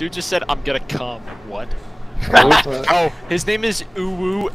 Dude just said I'm gonna come. What? Oh, his name is Uwu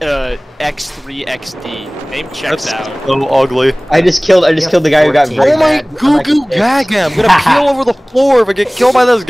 uh, X3XD. Name checks That's out. so ugly. I just killed. I just killed the guy who got very Oh my goo goo gaga! I'm gonna peel over the floor if I get killed by this